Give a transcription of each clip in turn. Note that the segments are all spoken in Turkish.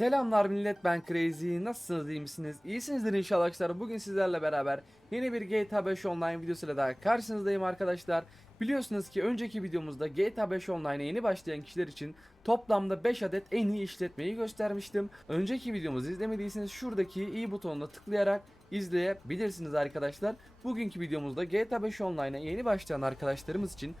Selamlar millet ben Crazy. Nasılsınız iyi misiniz? İyisinizdir inşallah arkadaşlar. Bugün sizlerle beraber yeni bir GTA 5 Online videosuyla daha karşınızdayım arkadaşlar. Biliyorsunuz ki önceki videomuzda GTA 5 Online'a yeni başlayan kişiler için toplamda 5 adet en iyi işletmeyi göstermiştim. Önceki videomuzu izlemediyseniz şuradaki i butonuna tıklayarak izleyebilirsiniz arkadaşlar. Bugünkü videomuzda GTA 5 Online'a yeni başlayan arkadaşlarımız için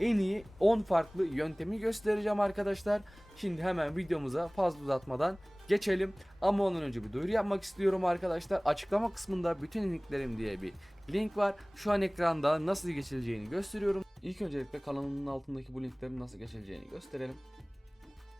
en iyi 10 farklı yöntemi göstereceğim arkadaşlar. Şimdi hemen videomuza fazla uzatmadan geçelim. Ama ondan önce bir duyuru yapmak istiyorum arkadaşlar. Açıklama kısmında bütün linklerim diye bir link var. Şu an ekranda nasıl geçileceğini gösteriyorum. İlk öncelikle kanalımın altındaki bu linklerin nasıl geçileceğini gösterelim.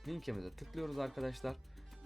Linkimize tıklıyoruz arkadaşlar.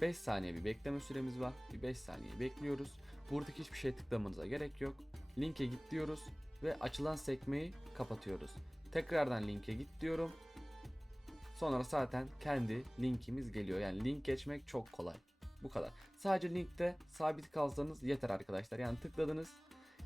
5 saniye bir bekleme süremiz var. Bir 5 saniye bekliyoruz. Buradaki hiçbir şey tıklamanıza gerek yok. Linke git diyoruz ve açılan sekmeyi kapatıyoruz. Tekrardan linke git diyorum. Sonra zaten kendi linkimiz geliyor. Yani link geçmek çok kolay. Bu kadar. Sadece linkte sabit kalsanız yeter arkadaşlar. Yani tıkladınız.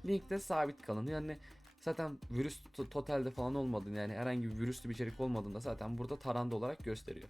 Linkte sabit kalın. Yani zaten virüs to- totalde falan olmadığını yani herhangi bir virüslü bir içerik olmadığında zaten burada taranda olarak gösteriyor.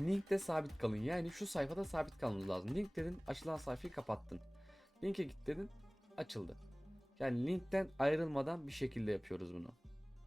Linkte sabit kalın. Yani şu sayfada sabit kalmanız lazım. Link dedin açılan sayfayı kapattın. Linke git dedin açıldı. Yani linkten ayrılmadan bir şekilde yapıyoruz bunu.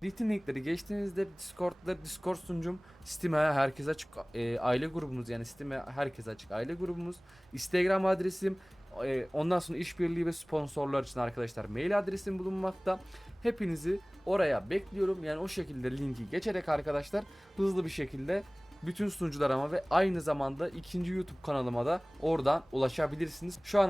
Ritim linkleri geçtiğinizde Discord'da Discord sunucum Steam'e herkese açık e, aile grubumuz yani Steam'e herkese açık aile grubumuz. Instagram adresim e, ondan sonra işbirliği ve sponsorlar için arkadaşlar mail adresim bulunmakta. Hepinizi oraya bekliyorum. Yani o şekilde linki geçerek arkadaşlar hızlı bir şekilde bütün sunucularıma ve aynı zamanda ikinci YouTube kanalıma da oradan ulaşabilirsiniz. Şu an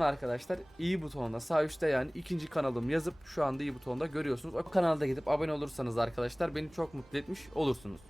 arkadaşlar i butonunda sağ üstte yani ikinci kanalım yazıp şu anda i butonunda görüyorsunuz. O kanalda gidip abone olursanız arkadaşlar beni çok mutlu etmiş olursunuz.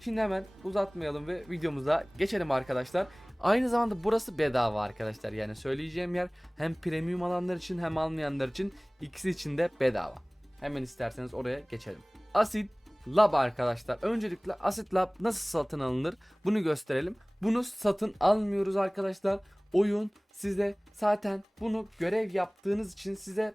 Şimdi hemen uzatmayalım ve videomuza geçelim arkadaşlar. Aynı zamanda burası bedava arkadaşlar. Yani söyleyeceğim yer hem premium alanlar için hem almayanlar için ikisi için de bedava. Hemen isterseniz oraya geçelim. Asit Lab arkadaşlar. Öncelikle Asit Lab nasıl satın alınır bunu gösterelim. Bunu satın almıyoruz arkadaşlar. Oyun size zaten bunu görev yaptığınız için size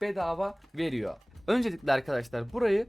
bedava veriyor. Öncelikle arkadaşlar burayı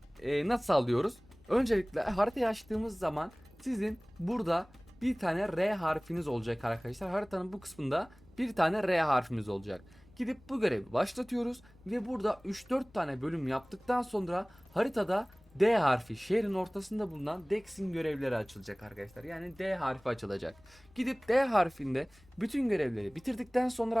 e, nasıl alıyoruz? Öncelikle haritayı açtığımız zaman sizin burada bir tane R harfiniz olacak arkadaşlar. Haritanın bu kısmında bir tane R harfimiz olacak. Gidip bu görevi başlatıyoruz ve burada 3-4 tane bölüm yaptıktan sonra haritada D harfi şehrin ortasında bulunan Dex'in görevleri açılacak arkadaşlar. Yani D harfi açılacak. Gidip D harfinde bütün görevleri bitirdikten sonra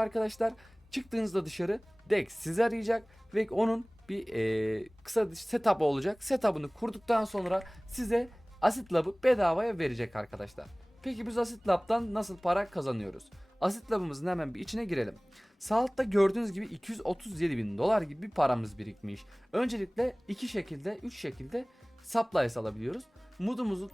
arkadaşlar çıktığınızda dışarı Dex sizi arayacak ve onun bir e, kısa setup olacak. Setup'ını kurduktan sonra size Asit Lab'ı bedavaya verecek arkadaşlar. Peki biz Asit Lab'dan nasıl para kazanıyoruz? Asit Lab'ımızın hemen bir içine girelim. Sağ gördüğünüz gibi 237 bin dolar gibi bir paramız birikmiş. Öncelikle iki şekilde, üç şekilde supplies alabiliyoruz. Mood'umuzun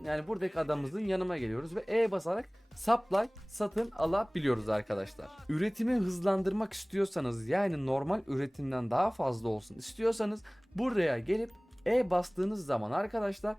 yani buradaki adamımızın yanıma geliyoruz ve E basarak supply satın alabiliyoruz arkadaşlar. Üretimi hızlandırmak istiyorsanız yani normal üretimden daha fazla olsun istiyorsanız buraya gelip E bastığınız zaman arkadaşlar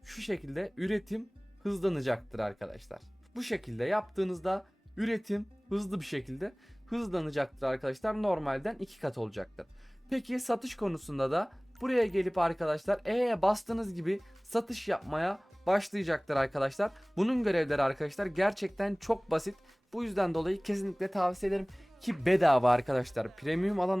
şu şekilde üretim hızlanacaktır arkadaşlar. Bu şekilde yaptığınızda üretim hızlı bir şekilde hızlanacaktır arkadaşlar. Normalden iki kat olacaktır. Peki satış konusunda da buraya gelip arkadaşlar E'ye bastığınız gibi satış yapmaya başlayacaktır arkadaşlar. Bunun görevleri arkadaşlar gerçekten çok basit. Bu yüzden dolayı kesinlikle tavsiye ederim ki bedava arkadaşlar. Premium alan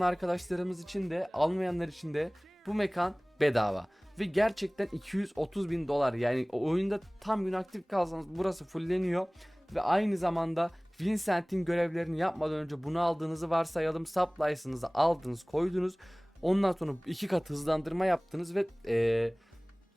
arkadaşlarımız için de almayanlar için de bu mekan bedava. Ve gerçekten 230 bin dolar yani oyunda tam gün aktif kalsanız burası fulleniyor. Ve aynı zamanda Vincent'in görevlerini yapmadan önce bunu aldığınızı varsayalım. Supplies'ınızı aldınız koydunuz. Ondan sonra iki kat hızlandırma yaptınız ve eee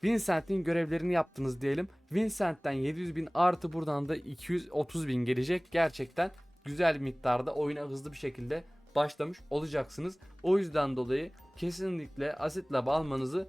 Vincent'in görevlerini yaptınız diyelim. Vincent'ten 700 bin artı buradan da 230 bin gelecek. Gerçekten güzel miktarda oyuna hızlı bir şekilde başlamış olacaksınız. O yüzden dolayı kesinlikle Asset Lab almanızı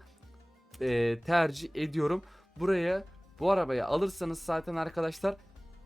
e, tercih ediyorum. Buraya bu arabayı alırsanız zaten arkadaşlar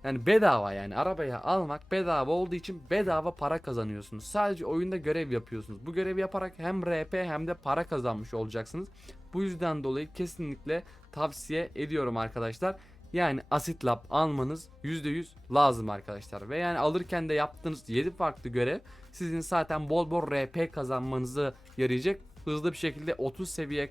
yani bedava yani arabayı almak bedava olduğu için bedava para kazanıyorsunuz. Sadece oyunda görev yapıyorsunuz. Bu görevi yaparak hem RP hem de para kazanmış olacaksınız. Bu yüzden dolayı kesinlikle tavsiye ediyorum arkadaşlar. Yani Asit Lab almanız %100 lazım arkadaşlar. Ve yani alırken de yaptığınız 7 farklı görev sizin zaten bol bol RP kazanmanızı yarayacak. Hızlı bir şekilde 30 seviyeye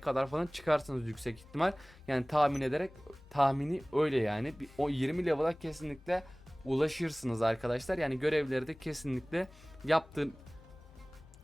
kadar falan çıkarsınız yüksek ihtimal. Yani tahmin ederek tahmini öyle yani. Bir- O 20 level'a kesinlikle ulaşırsınız arkadaşlar. Yani görevleri de kesinlikle yaptığın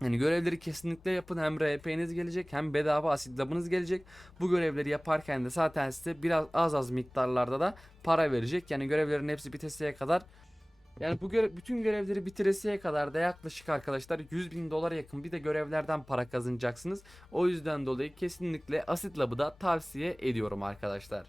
yani görevleri kesinlikle yapın. Hem RP'niz gelecek hem bedava asit labınız gelecek. Bu görevleri yaparken de zaten size biraz az az miktarlarda da para verecek. Yani görevlerin hepsi bitesiye kadar yani bu göre bütün görevleri bitiresiye kadar da yaklaşık arkadaşlar 100 bin dolara yakın bir de görevlerden para kazanacaksınız. O yüzden dolayı kesinlikle Asit Lab'ı da tavsiye ediyorum arkadaşlar.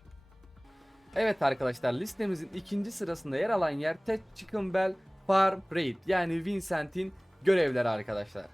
Evet arkadaşlar listemizin ikinci sırasında yer alan yer Ted Chicken Bell Farm Raid yani Vincent'in görevleri arkadaşlar.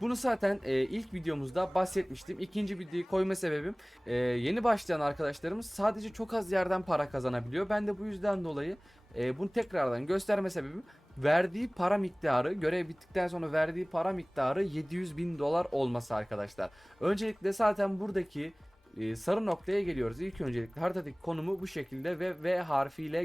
Bunu zaten e, ilk videomuzda bahsetmiştim. İkinci videoyu koyma sebebim e, yeni başlayan arkadaşlarımız sadece çok az yerden para kazanabiliyor. Ben de bu yüzden dolayı e, bunu tekrardan gösterme sebebim verdiği para miktarı görev bittikten sonra verdiği para miktarı 700 bin dolar olması arkadaşlar. Öncelikle zaten buradaki e, sarı noktaya geliyoruz. İlk öncelikle haritadaki konumu bu şekilde ve V harfiyle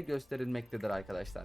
gösterilmektedir arkadaşlar.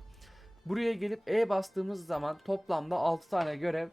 Buraya gelip E bastığımız zaman toplamda 6 tane görev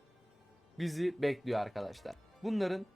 bizi bekliyor arkadaşlar. Bunların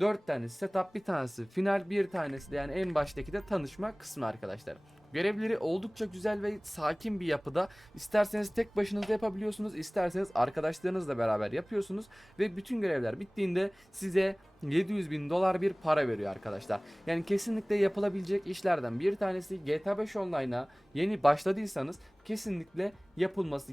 4 tanesi setup, bir tanesi final, bir tanesi de yani en baştaki de tanışma kısmı arkadaşlar. Görevleri oldukça güzel ve sakin bir yapıda. İsterseniz tek başınıza yapabiliyorsunuz, isterseniz arkadaşlarınızla beraber yapıyorsunuz ve bütün görevler bittiğinde size 700 bin dolar bir para veriyor arkadaşlar. Yani kesinlikle yapılabilecek işlerden bir tanesi GTA 5 Online'a yeni başladıysanız kesinlikle yapılması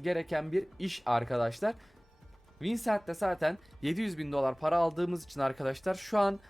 gereken bir iş arkadaşlar. Vincent'te zaten 700 bin dolar para aldığımız için arkadaşlar şu an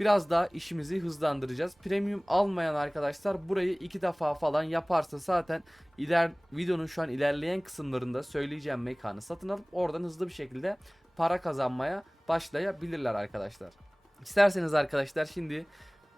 biraz daha işimizi hızlandıracağız. Premium almayan arkadaşlar burayı iki defa falan yaparsa zaten iler videonun şu an ilerleyen kısımlarında söyleyeceğim mekanı satın alıp oradan hızlı bir şekilde para kazanmaya başlayabilirler arkadaşlar. İsterseniz arkadaşlar şimdi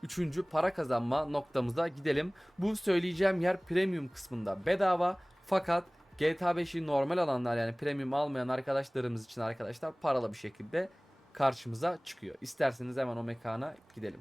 üçüncü para kazanma noktamıza gidelim. Bu söyleyeceğim yer premium kısmında bedava fakat GTA 5'i normal alanlar yani premium almayan arkadaşlarımız için arkadaşlar paralı bir şekilde karşımıza çıkıyor. İsterseniz hemen o mekana gidelim.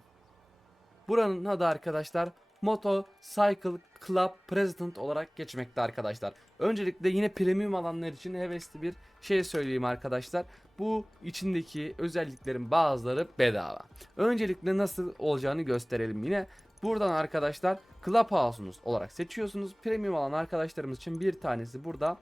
Buranın adı arkadaşlar Motorcycle Club President olarak geçmekte arkadaşlar. Öncelikle yine premium alanlar için hevesli bir şey söyleyeyim arkadaşlar. Bu içindeki özelliklerin bazıları bedava. Öncelikle nasıl olacağını gösterelim yine. Buradan arkadaşlar Clubhouse'unuz olarak seçiyorsunuz. Premium alan arkadaşlarımız için bir tanesi burada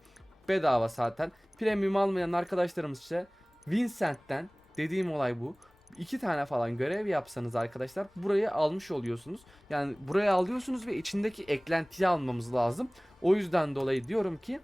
bedava zaten. Premium almayan arkadaşlarımız ise Vincent'ten dediğim olay bu. İki tane falan görev yapsanız arkadaşlar burayı almış oluyorsunuz. Yani buraya alıyorsunuz ve içindeki eklentiyi almamız lazım. O yüzden dolayı diyorum ki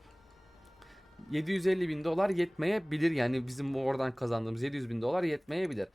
750 bin dolar yetmeyebilir. Yani bizim oradan kazandığımız 700 bin dolar yetmeyebilir.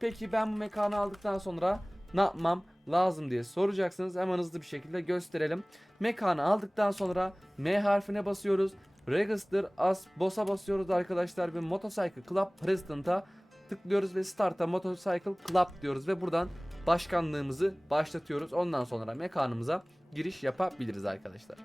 Peki ben bu mekanı aldıktan sonra ne yapmam lazım diye soracaksınız. Hemen hızlı bir şekilde gösterelim. Mekanı aldıktan sonra M harfine basıyoruz. Register as boss'a basıyoruz arkadaşlar ve Motorcycle Club President'a tıklıyoruz ve Start'a Motorcycle Club diyoruz ve buradan başkanlığımızı başlatıyoruz. Ondan sonra mekanımıza giriş yapabiliriz arkadaşlar.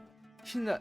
Şimdi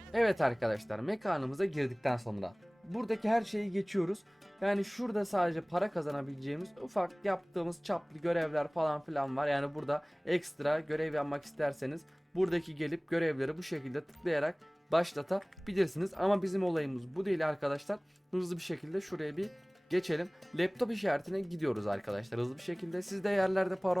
evet arkadaşlar mekanımıza girdikten sonra buradaki her şeyi geçiyoruz. Yani şurada sadece para kazanabileceğimiz ufak yaptığımız çaplı görevler falan filan var. Yani burada ekstra görev yapmak isterseniz buradaki gelip görevleri bu şekilde tıklayarak başlatabilirsiniz. Ama bizim olayımız bu değil arkadaşlar. Hızlı bir şekilde şuraya bir geçelim. Laptop işaretine gidiyoruz arkadaşlar hızlı bir şekilde. Sizde yerlerde para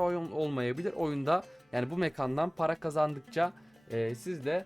oyun olmayabilir. Oyunda yani bu mekandan para kazandıkça e, sizde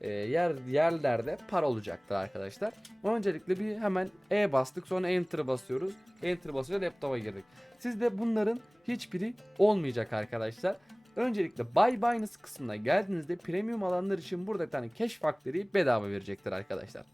e, yer yerlerde para olacaktır arkadaşlar. Öncelikle bir hemen E bastık sonra Enter basıyoruz. Enter basıyor laptopa girdik. Sizde bunların hiçbiri olmayacak arkadaşlar. Öncelikle Buy Binance kısmına geldiğinizde premium alanlar için burada bir tane cash factory bedava verecektir arkadaşlar.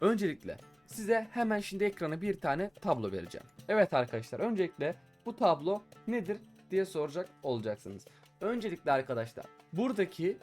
Öncelikle size hemen şimdi ekrana bir tane tablo vereceğim. Evet arkadaşlar öncelikle bu tablo nedir diye soracak olacaksınız. Öncelikle arkadaşlar buradaki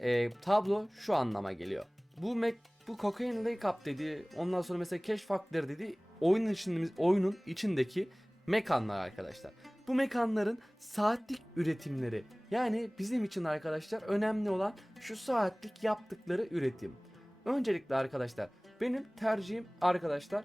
e, tablo şu anlama geliyor. Bu Mac, bu Cocaine Lake Up dediği ondan sonra mesela Cash Factor dediği oyunun içinde, oyunun içindeki mekanlar arkadaşlar. Bu mekanların saatlik üretimleri. Yani bizim için arkadaşlar önemli olan şu saatlik yaptıkları üretim. Öncelikle arkadaşlar benim tercihim arkadaşlar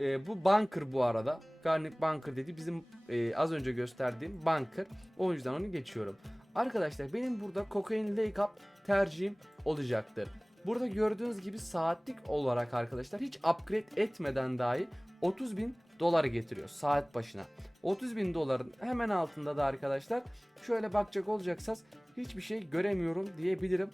e, bu bunker bu arada. Garnet bunker dedi bizim e, az önce gösterdiğim bunker. O yüzden onu geçiyorum. Arkadaşlar benim burada Cocaine Lake Up tercihim olacaktır. Burada gördüğünüz gibi saatlik olarak arkadaşlar hiç upgrade etmeden dahi 30 bin dolar getiriyor saat başına. 30 bin doların hemen altında da arkadaşlar şöyle bakacak olacaksanız hiçbir şey göremiyorum diyebilirim.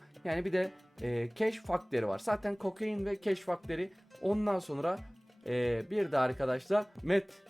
Yani bir de e, cash faktörü var. Zaten kokain ve cash faktörü ondan sonra e, bir de arkadaşlar met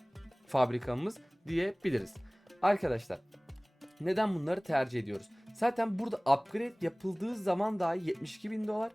fabrikamız diyebiliriz. Arkadaşlar neden bunları tercih ediyoruz? Zaten burada upgrade yapıldığı zaman dahi 72 bin dolar.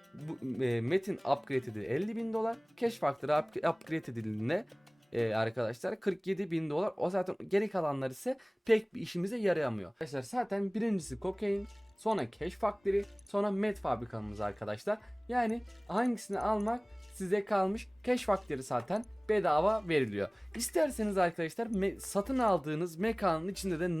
Bu, e, Metin upgrade edildi 50 bin dolar. Cash Factor up- upgrade edildiğinde e, arkadaşlar 47 bin dolar. O zaten geri kalanlar ise pek bir işimize yarayamıyor. Arkadaşlar zaten birincisi kokain, sonra Cash Factory, sonra Met fabrikamız arkadaşlar. Yani hangisini almak size kalmış. Cash Factory zaten bedava veriliyor. İsterseniz arkadaşlar satın aldığınız mekanın içinde de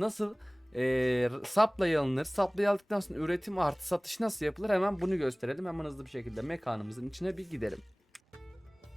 nasıl e, supply alınır. Supply aldıktan sonra üretim artı satış nasıl yapılır hemen bunu gösterelim. Hemen hızlı bir şekilde mekanımızın içine bir gidelim.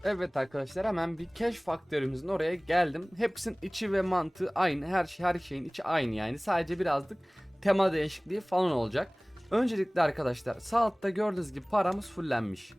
Evet arkadaşlar hemen bir cash faktörümüzün oraya geldim. Hepsinin içi ve mantığı aynı. Her şey her şeyin içi aynı yani. Sadece birazcık tema değişikliği falan olacak. Öncelikle arkadaşlar sağ altta gördüğünüz gibi paramız fullenmiş.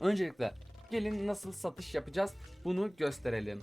Öncelikle gelin nasıl satış yapacağız bunu gösterelim.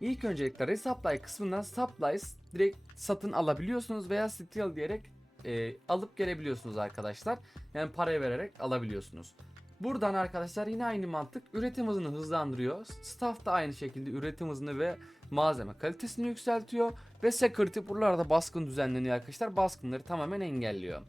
İlk öncelikle resupply kısmından supplies direkt satın alabiliyorsunuz veya steal diyerek e, alıp gelebiliyorsunuz arkadaşlar. Yani paraya vererek alabiliyorsunuz. Buradan arkadaşlar yine aynı mantık üretim hızını hızlandırıyor. Staff da aynı şekilde üretim hızını ve malzeme kalitesini yükseltiyor. Ve security buralarda baskın düzenleniyor arkadaşlar. Baskınları tamamen engelliyor.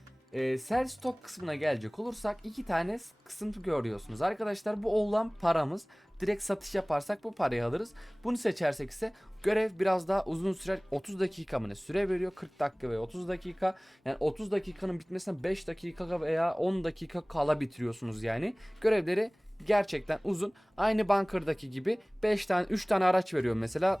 E, sell stock kısmına gelecek olursak iki tane kısım görüyorsunuz. Arkadaşlar bu olan paramız. Direkt satış yaparsak bu parayı alırız. Bunu seçersek ise görev biraz daha uzun sürer. 30 dakika mı ne süre veriyor? 40 dakika ve 30 dakika. Yani 30 dakikanın bitmesine 5 dakika veya 10 dakika kala bitiriyorsunuz yani. Görevleri gerçekten uzun. Aynı Bunker'daki gibi 5 tane 3 tane araç veriyor mesela.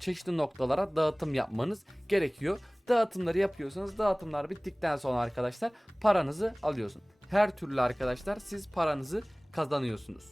Çeşitli noktalara dağıtım yapmanız gerekiyor. Dağıtımları yapıyorsanız dağıtımlar bittikten sonra arkadaşlar paranızı alıyorsun. Her türlü arkadaşlar siz paranızı kazanıyorsunuz.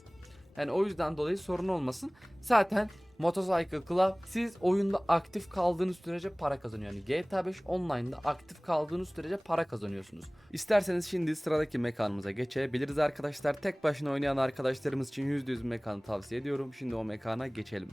Yani o yüzden dolayı sorun olmasın. Zaten Motorcycle Club siz oyunda aktif kaldığınız sürece para kazanıyor. Yani GTA 5 online'da aktif kaldığınız sürece para kazanıyorsunuz. İsterseniz şimdi sıradaki mekanımıza geçebiliriz arkadaşlar. Tek başına oynayan arkadaşlarımız için %100 mekanı tavsiye ediyorum. Şimdi o mekana geçelim.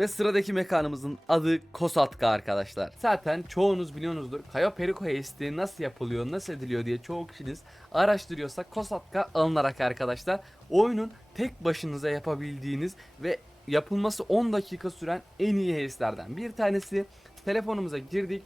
Ve sıradaki mekanımızın adı Kosatka arkadaşlar. Zaten çoğunuz biliyorsunuzdur. Kayo Perico Heist'i nasıl yapılıyor, nasıl ediliyor diye çoğu kişiniz araştırıyorsa Kosatka alınarak arkadaşlar oyunun tek başınıza yapabildiğiniz ve yapılması 10 dakika süren en iyi heistlerden bir tanesi. Telefonumuza girdik.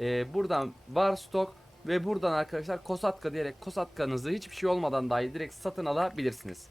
Ee, buradan var stok ve buradan arkadaşlar Kosatka diyerek Kosatkanızı hiçbir şey olmadan dahi direkt satın alabilirsiniz.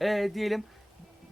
Ee, diyelim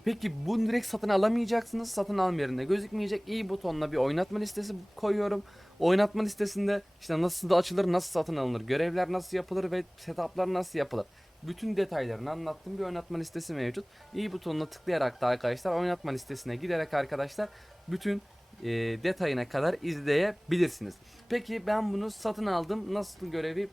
Peki bunu direkt satın alamayacaksınız. Satın alma yerinde gözükmeyecek. İyi butonla bir oynatma listesi koyuyorum. Oynatma listesinde işte nasıl da açılır, nasıl satın alınır, görevler nasıl yapılır ve setuplar nasıl yapılır. Bütün detaylarını anlattığım bir oynatma listesi mevcut. İyi butonuna tıklayarak da arkadaşlar oynatma listesine giderek arkadaşlar bütün e, detayına kadar izleyebilirsiniz. Peki ben bunu satın aldım nasıl görevi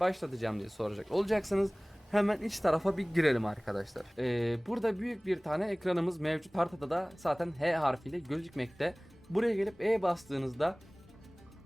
başlatacağım diye soracak olacaksanız Hemen iç tarafa bir girelim arkadaşlar. Ee, burada büyük bir tane ekranımız mevcut. Haritada da zaten H harfiyle gözükmekte. Buraya gelip E bastığınızda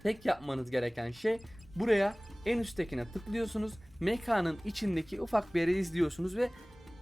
tek yapmanız gereken şey buraya en üsttekine tıklıyorsunuz. Mekanın içindeki ufak bir yeri izliyorsunuz ve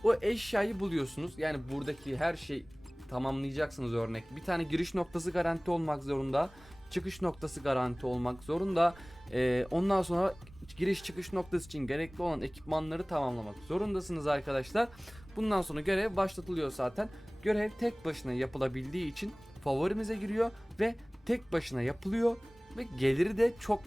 o eşyayı buluyorsunuz. Yani buradaki her şey tamamlayacaksınız örnek. Bir tane giriş noktası garanti olmak zorunda. Çıkış noktası garanti olmak zorunda. Ee, ondan sonra giriş çıkış noktası için gerekli olan ekipmanları tamamlamak zorundasınız arkadaşlar. Bundan sonra görev başlatılıyor zaten. Görev tek başına yapılabildiği için favorimize giriyor ve tek başına yapılıyor ve geliri de çok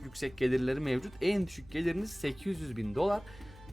yüksek gelirleri mevcut. En düşük geliriniz 800 bin dolar.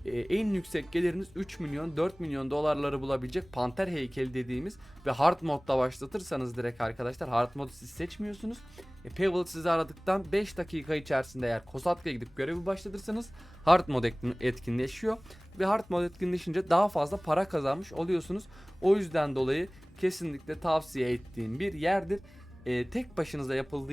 Ee, en yüksek geliriniz 3 milyon 4 milyon dolarları bulabilecek panter heykeli dediğimiz ve hard modda başlatırsanız direkt arkadaşlar hard modu siz seçmiyorsunuz. E, Pebble sizi aradıktan 5 dakika içerisinde eğer Kosatka'ya gidip görevi başlatırsanız hard mod etkin- etkinleşiyor ve hard mod etkinleşince daha fazla para kazanmış oluyorsunuz. O yüzden dolayı kesinlikle tavsiye ettiğim bir yerdir. E, tek başınıza yapıldığı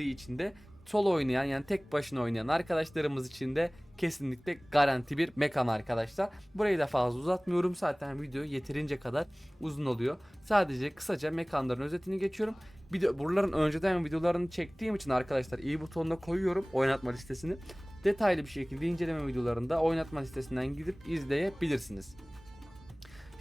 için de solo oynayan yani tek başına oynayan arkadaşlarımız için de kesinlikle garanti bir mekan arkadaşlar. Burayı da fazla uzatmıyorum. Zaten video yeterince kadar uzun oluyor. Sadece kısaca mekanların özetini geçiyorum. Bir buraların önceden videolarını çektiğim için arkadaşlar iyi butonuna koyuyorum oynatma listesini. Detaylı bir şekilde inceleme videolarında oynatma listesinden gidip izleyebilirsiniz.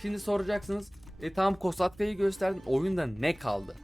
Şimdi soracaksınız E tamam Kosatka'yı gösterdin oyunda ne kaldı?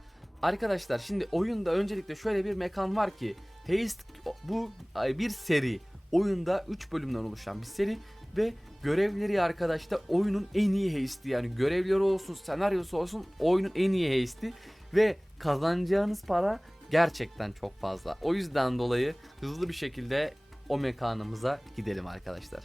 Arkadaşlar şimdi oyunda öncelikle şöyle bir mekan var ki Haste bu bir seri. Oyunda 3 bölümden oluşan bir seri ve görevleri arkadaşlar oyunun en iyi haste'i yani görevleri olsun senaryosu olsun oyunun en iyi haste'i ve kazanacağınız para gerçekten çok fazla. O yüzden dolayı hızlı bir şekilde o mekanımıza gidelim arkadaşlar.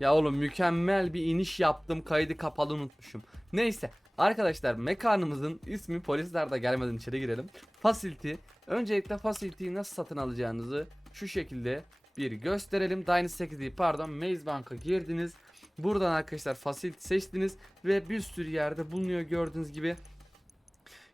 Ya oğlum mükemmel bir iniş yaptım kaydı kapalı unutmuşum. Neyse arkadaşlar mekanımızın ismi polisler de gelmeden içeri girelim. Facility. Öncelikle Facility'yi nasıl satın alacağınızı şu şekilde bir gösterelim. Dynasty 8 değil pardon Maze Bank'a girdiniz. Buradan arkadaşlar Facility seçtiniz ve bir sürü yerde bulunuyor gördüğünüz gibi.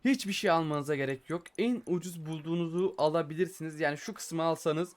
Hiçbir şey almanıza gerek yok. En ucuz bulduğunuzu alabilirsiniz. Yani şu kısmı alsanız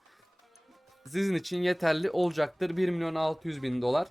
sizin için yeterli olacaktır. 1 milyon 600 bin dolar.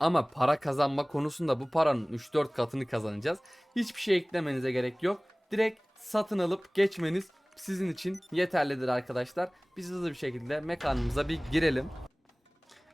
Ama para kazanma konusunda bu paranın 3-4 katını kazanacağız. Hiçbir şey eklemenize gerek yok. Direkt satın alıp geçmeniz sizin için yeterlidir arkadaşlar. Biz hızlı bir şekilde mekanımıza bir girelim.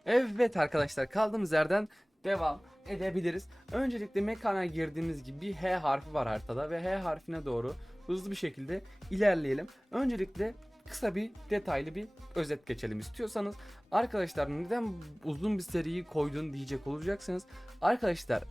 Evet arkadaşlar kaldığımız yerden devam edebiliriz. Öncelikle mekana girdiğimiz gibi bir H harfi var haritada ve H harfine doğru hızlı bir şekilde ilerleyelim. Öncelikle kısa bir detaylı bir özet geçelim istiyorsanız. Arkadaşlar neden uzun bir seriyi koydun diyecek olacaksınız. Arkadaşlar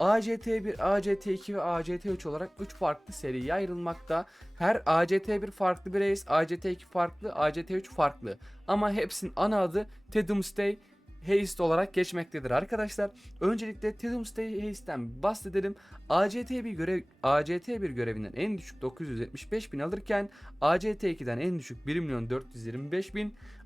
ACT1, ACT2 ve ACT3 olarak 3 farklı seriye ayrılmakta. Her ACT1 farklı bir race, ACT2 farklı, ACT3 farklı. Ama hepsinin ana adı Tedum Stay Haste olarak geçmektedir arkadaşlar. Öncelikle Tedum Stay Haste'den bahsedelim. ACT1 görev ACT1 görevinden en düşük 975 bin alırken ACT2'den en düşük 1 milyon 425 bin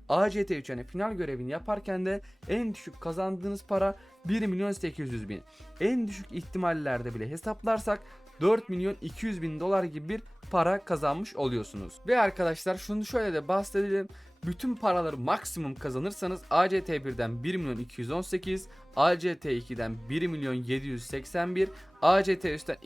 ACT3 yani final görevini yaparken de en düşük kazandığınız para 1 milyon 800 bin. En düşük ihtimallerde bile hesaplarsak 4 milyon 200 bin dolar gibi bir para kazanmış oluyorsunuz. Ve arkadaşlar şunu şöyle de bahsedelim. Bütün paraları maksimum kazanırsanız ACT1'den 1 milyon 218, ACT2'den 1 milyon 781, ACT3'ten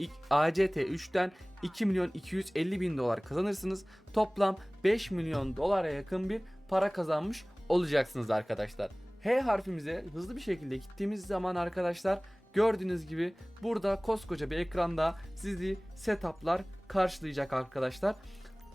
ACT3'ten 2 milyon 250 bin dolar kazanırsınız. Toplam 5 milyon dolara yakın bir para kazanmış olacaksınız arkadaşlar. H harfimize hızlı bir şekilde gittiğimiz zaman arkadaşlar gördüğünüz gibi burada koskoca bir ekranda sizi setuplar karşılayacak arkadaşlar.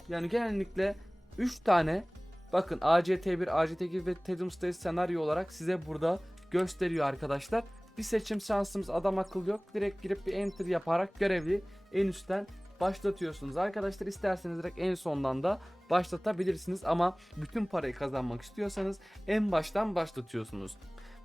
Yani genellikle 3 tane bakın ACT1, ACT2 ve Tedum State senaryo olarak size burada gösteriyor arkadaşlar. Bir seçim şansımız adam akıllı yok. Direkt girip bir enter yaparak görevi en üstten başlatıyorsunuz. Arkadaşlar isterseniz direkt en sondan da başlatabilirsiniz ama bütün parayı kazanmak istiyorsanız en baştan başlatıyorsunuz.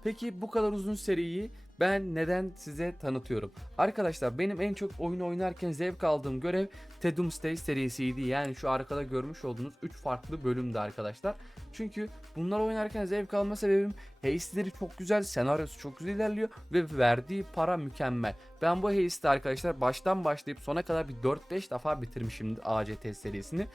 Peki bu kadar uzun seriyi ben neden size tanıtıyorum? Arkadaşlar benim en çok oyun oynarken zevk aldığım görev Tedum Stay serisiydi. Yani şu arkada görmüş olduğunuz 3 farklı bölümdü arkadaşlar. Çünkü bunlar oynarken zevk alma sebebim haste'leri çok güzel, senaryosu çok güzel ilerliyor ve verdiği para mükemmel. Ben bu haste'i arkadaşlar baştan başlayıp sona kadar bir 4-5 defa bitirmişim ACT serisini.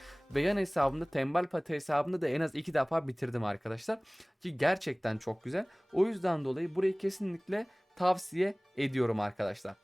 Ve yan hesabımda Tembel Pati hesabımda da en az 2 defa bitirdim arkadaşlar. Ki gerçekten çok güzel. O yüzden dolayı burayı kesinlikle tavsiye ediyorum arkadaşlar.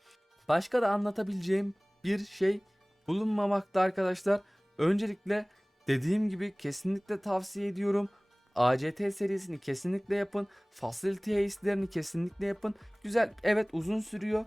Başka da anlatabileceğim bir şey bulunmamakta arkadaşlar. Öncelikle dediğim gibi kesinlikle tavsiye ediyorum. ACT serisini kesinlikle yapın. Facility Haste'lerini kesinlikle yapın. Güzel evet uzun sürüyor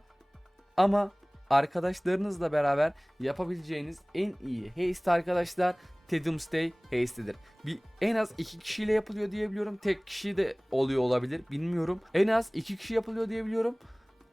ama arkadaşlarınızla beraber yapabileceğiniz en iyi haste arkadaşlar Tedium Stay haste'idir. Bir, en az iki kişiyle yapılıyor diyebiliyorum. Tek kişi de oluyor olabilir bilmiyorum. En az iki kişi yapılıyor diyebiliyorum.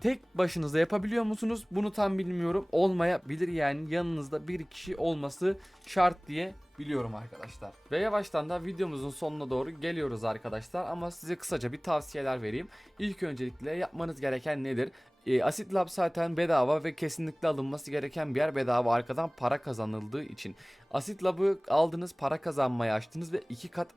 Tek başınıza yapabiliyor musunuz? Bunu tam bilmiyorum. Olmayabilir yani yanınızda bir kişi olması şart diye biliyorum arkadaşlar. Ve yavaştan da videomuzun sonuna doğru geliyoruz arkadaşlar. Ama size kısaca bir tavsiyeler vereyim. İlk öncelikle yapmanız gereken nedir? E, Asit Lab zaten bedava ve kesinlikle alınması gereken bir yer bedava arkadan para kazanıldığı için. Asit Lab'ı aldınız para kazanmayı açtınız ve iki kat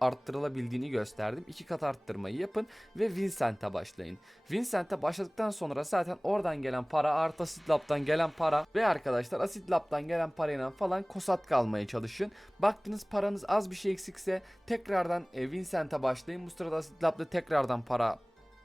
arttırılabildiğini gösterdim. İki kat arttırmayı yapın ve Vincent'e başlayın. Vincent'e başladıktan sonra zaten oradan gelen para artı Asit Lab'dan gelen para ve arkadaşlar Asit Lab'dan gelen parayla falan kosat kalmaya çalışın. Baktınız paranız az bir şey eksikse tekrardan e, Vincent'e başlayın. Bu sırada Asit Lab'da tekrardan para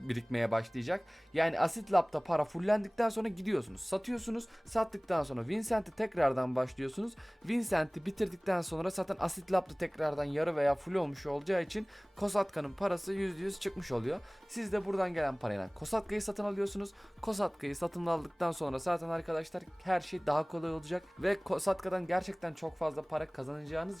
birikmeye başlayacak. Yani Asit Lab'da para fullendikten sonra gidiyorsunuz. Satıyorsunuz. Sattıktan sonra Vincent'i tekrardan başlıyorsunuz. Vincent'i bitirdikten sonra zaten Asit Lab'da tekrardan yarı veya full olmuş olacağı için Kosatka'nın parası %100 çıkmış oluyor. Siz de buradan gelen parayla Kosatka'yı satın alıyorsunuz. Kosatka'yı satın aldıktan sonra zaten arkadaşlar her şey daha kolay olacak. Ve Kosatka'dan gerçekten çok fazla para kazanacağınız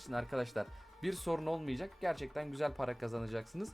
için arkadaşlar bir sorun olmayacak. Gerçekten güzel para kazanacaksınız.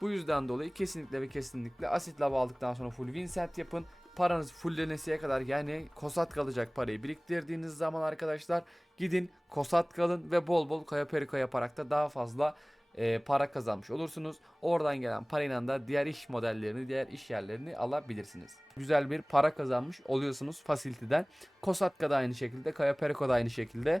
Bu yüzden dolayı kesinlikle ve kesinlikle Asit Lab aldıktan sonra full Vincent yapın. Paranız fullenesiye kadar yani Kosat kalacak parayı biriktirdiğiniz zaman arkadaşlar gidin Kosat kalın ve bol bol kaya perika yaparak da daha fazla e, para kazanmış olursunuz. Oradan gelen parayla da diğer iş modellerini, diğer iş yerlerini alabilirsiniz. Güzel bir para kazanmış oluyorsunuz Facility'den. Kosatka da aynı şekilde, Kaya Periko da aynı şekilde.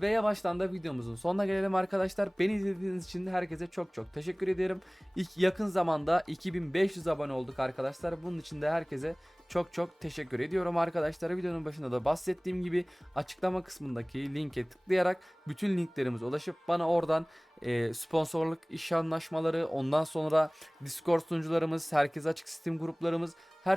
Ve yavaştan da videomuzun sonuna gelelim arkadaşlar. Beni izlediğiniz için herkese çok çok teşekkür ederim. İlk yakın zamanda 2500 abone olduk arkadaşlar. Bunun için de herkese çok çok teşekkür ediyorum arkadaşlar. Videonun başında da bahsettiğim gibi açıklama kısmındaki linke tıklayarak bütün linklerimize ulaşıp bana oradan e, sponsorluk iş anlaşmaları ondan sonra Discord sunucularımız, herkes açık Steam gruplarımız her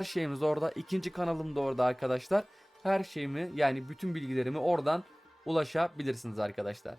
şeyimiz orada. İkinci kanalım da orada arkadaşlar. Her şeyimi yani bütün bilgilerimi oradan ulaşabilirsiniz arkadaşlar.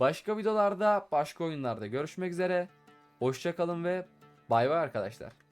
Başka videolarda, başka oyunlarda görüşmek üzere. Hoşçakalın ve bay bay arkadaşlar.